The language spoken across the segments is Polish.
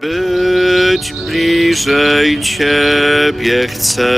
Być bliżej Ciebie chcę,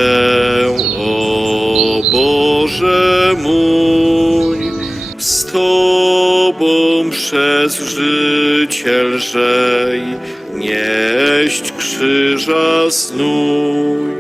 o Boże mój, z Tobą przez życie lżej nieść krzyża znój.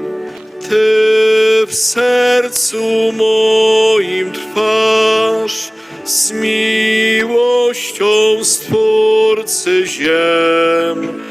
Ty w sercu moim trwasz, z miłością Stwórcy ziem,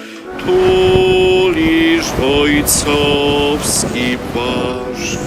tulisz ojcowski płaszcz,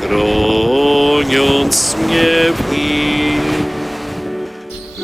chroniąc mnie w nim.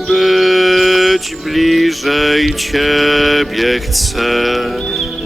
Być bliżej Ciebie chcę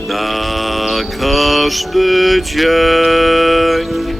na każdy dzień.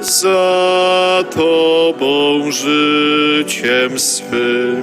Za Tobą życiem swym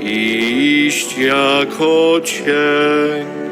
iść jako cień.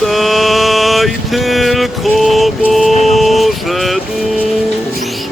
Daj tylko Boże dusz,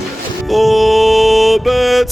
obecność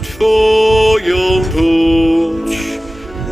Twoją czuć,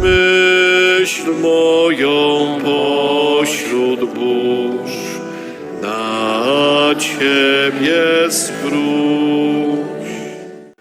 myśl moją pośród burz, na Ciebie zwróć.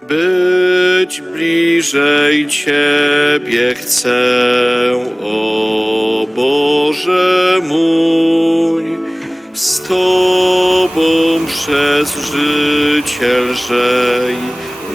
Być bliżej Ciebie chcę, o z Tobą przez życie lżej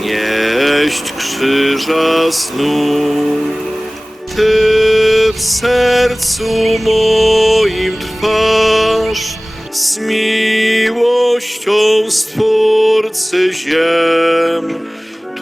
nieść krzyża znój. Ty w sercu moim trwasz, z miłością Stwórcy ziem,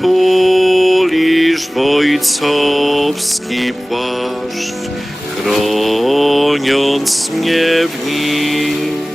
tulisz w ojcowski płaszcz, chroniąc mnie w nim.